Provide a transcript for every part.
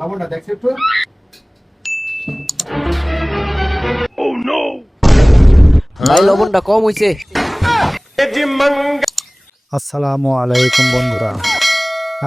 লবণটা দেখছি একটু। ভাই লবণটা কম হইছে। আসসালামু আলাইকুম বন্ধুরা।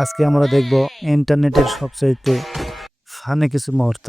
আজকে আমরা দেখব ইন্টারনেটের সবচাইতে ফানে কিছু মুহূর্ত।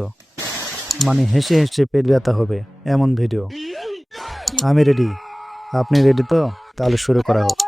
মানে হেসে হেসে পেট ব্যথা হবে এমন ভিডিও। আমি রেডি আপনি রেডি তো? তাহলে শুরু করা হোক।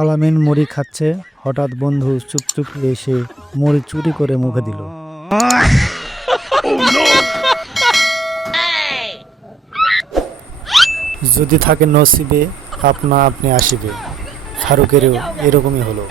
আলামিন মুড়ি খাচ্ছে, হঠাৎ বন্ধু চুপ চুপ এসে মুড়ি চুরি করে মুখে দিল। যদি থাকে নসিবে, আপনা আপনি আসিবে। ফারুকেরও এরকমই হলো।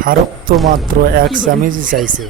ফারুক তো মাত্র এক চামিচই চাইছে,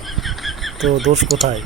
তো দোষ কোথায়?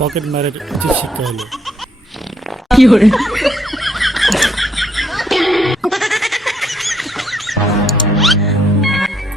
পকেট মারের উচিত শিক্ষা হলো।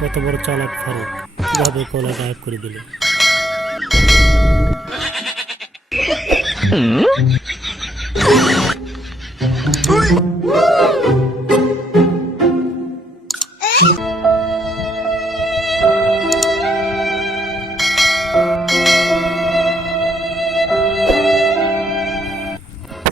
কত বড় চালাক ফারুক, কীভাবে কলা গায়েব করে দিল?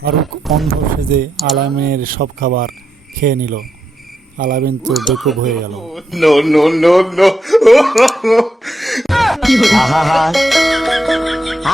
ফারুক অন্ধ সেজে আলামিনের সব খাবার খেয়ে নিল। আলামিন তো বেকুব হয়ে গেল।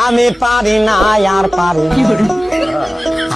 আমি পারি না আর পারি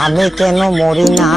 আমি কেন মরি না?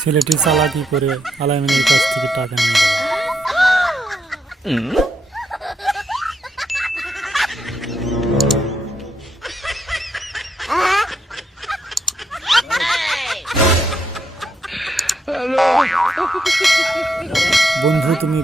ছেলেটি চালাকি করে আলামিনের কাছ থেকে টাকা নিয়ে গেল।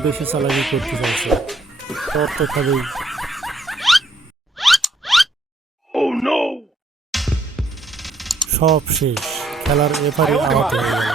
বেশি চালাকি করতে চাইছো। তোর তো খাবেই সব শেষ। খেলার এপারে আহত হয়ে গেল।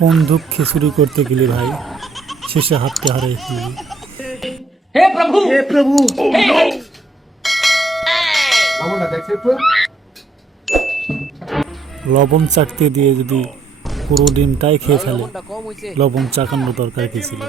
কোন দুঃখে শুরু করতে গেলি ভাই? শেষে হাতকে হারাই ফেললি লবণটা দেখছি একটু লবণ চাকতে দিয়ে যদি পুরো ডিমটাই খেয়ে ফেলে, লবণ চাকানোর দরকার কি ছিল?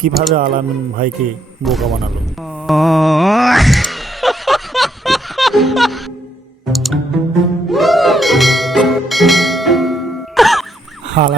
কীভাবে আলামিন ভাইকে বোকা বানালো?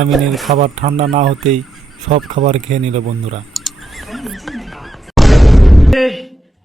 আমিনের খাবার ঠান্ডা না হতেই সব খাবার খেয়ে নিল বন্ধুরা।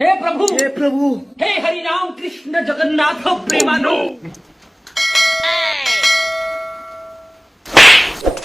হে প্রভু হে প্রভু। হে হরি রাম কৃষ্ণ জগন্নাথ প্রেমানো।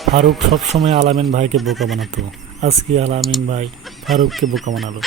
ফারুক সবসময় আলামিন ভাইকে বোকা বানাতো। আজকে আলামিন ভাই ফারুককে বোকা বানালো।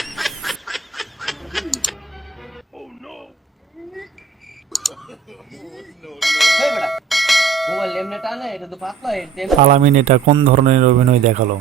আলামিন এটা কোন ধরনের অভিনয় দেখাল?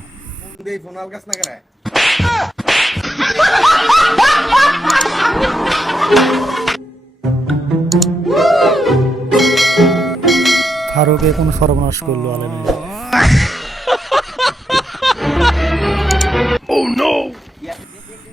ফারুক এখন সর্বনাশ করল আলামিন?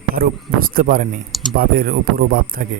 ফারুক বুঝতে পারেনি বাপের উপরও বাপ থাকে।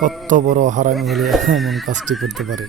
কত বড় হারামি হলে এমন কাজটি করতে পারে?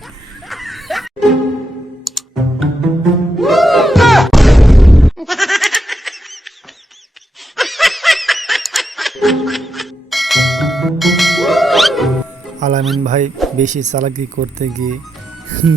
ভাই বেশি চালাকি করতে গিয়ে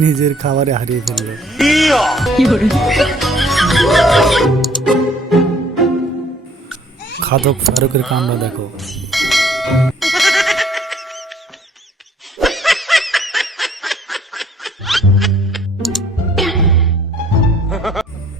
নিজের খাবারে হারিয়ে ফেলল। খাদক ফারুকের কামড়া দেখো।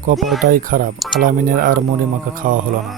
কপালটাই খারাপ, আলামিনের আর মনে মাখা খাওয়া হলো না।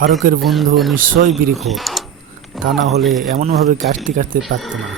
ফারুকের বন্ধু নিশ্চয়ই বিরিখো তা না হলে এমনভাবে কাটতে কাটতে পারতো না।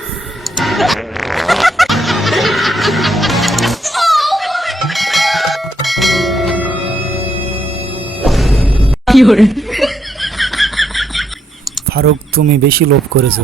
ফারুক তুমি বেশি লোভ করেছ।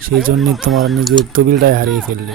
সেই জন্যই তোমার নিজের তবিলটাই হারিয়ে ফেললে।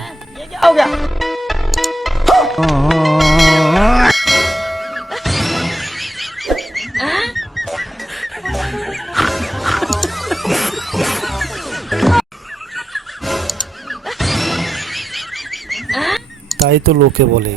তাই তো লোকে বলে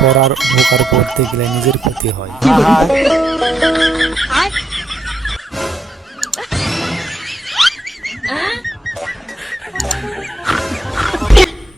পড়ার উপকার করতে গেলে নিজের ক্ষতি হয়।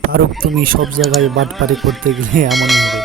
ফারুক তুমি সব জায়গায় বাটপারি করতে গেলে এমনই হবে।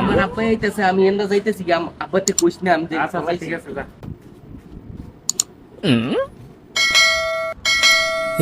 আমার আব্বা আইতেছে আমি এন্দা যাইতেছি আব্বাতে কইস না আমি আচ্ছা আচ্ছা, ঠিক আছে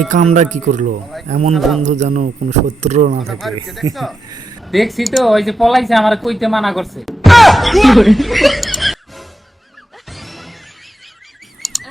এই কামটা কি করল? এমন বন্ধু যেন কোনো শত্রু না থাকে। দেখছি তো ওই যে পলাইছে আমার কইতে মানা করছে।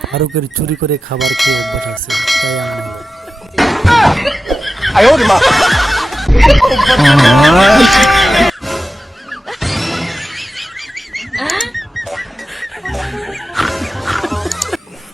ফারুকের চুরি করে খাবার খেয়ে অভ্যাস আছে তাই এমন হলো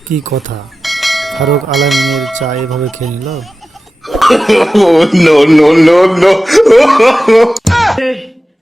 কি কথা ফারুক আলামিনের চা এভাবে খেয়ে নিল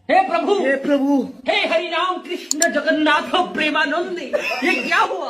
हे प्रभु हे प्रभु हे हरि राम कृष्ण जगन्नाथ प्रेमानंद ये क्या हुआ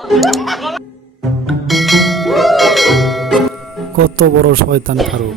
কত বড় শয়তান ফারুক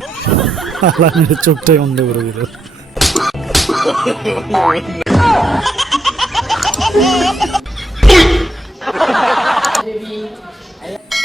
আলামিনের চোখটাই অন্ধ করে দিল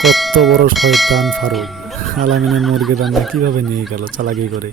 কত বড় শয়তান ফারুক। আলামিনের মুরগি রান্না কীভাবে নিয়ে গেল, চালাকি করে।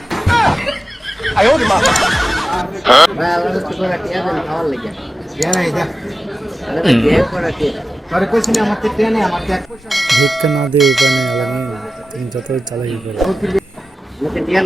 ভিক্ষা না দিয়ে উপায় নেই, আলামিন। তুমি যতই চালাকি করো।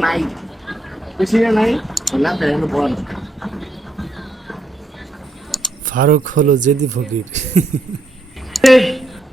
নাই নাই ফারুক হলো জেদি ফকির।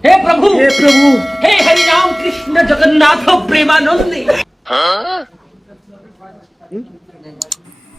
हे प्रभु हे प्रभु हे हरि राम कृष्ण जगन्नाथ प्रेमानंद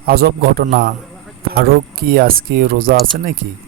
আজব ঘটনা ফারুক কি আজকে রোজা আছে নাকি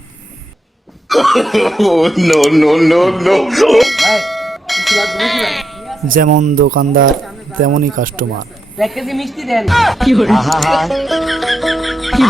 যেমন দোকানদার তেমনই কাস্টমার এক কেজি মিষ্টি দেন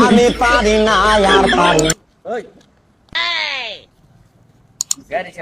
আমি পারি না আর পারি গাড়ির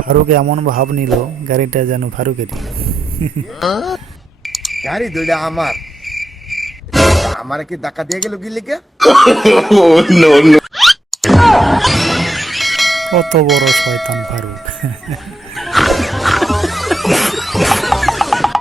ফারুক এমন ভাব নিল গাড়িটা যেন ফারুকের গাড়ি দুইটা আমার। আমার কি ডাকা দিয়ে গেল গিলে কে কত বড় শয়তান ফারুক।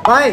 ভাই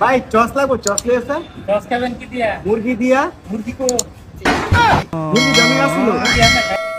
ভাই? চস লাগবো চস লিয়ে চস খাবেন কি দিয়া? মুরগি দিয়া? মুরগি কো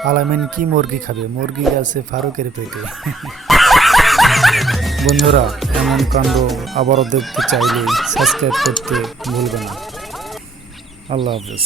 আলামিন কি মুরগি খাবে? মুরগি আছে ফারুকের পেটে। বন্ধুরা, এমন কাণ্ড আবারও দেখতে চাইলে সাবস্ক্রাইব করতে ভুলবে না। আল্লাহ হাফেজ।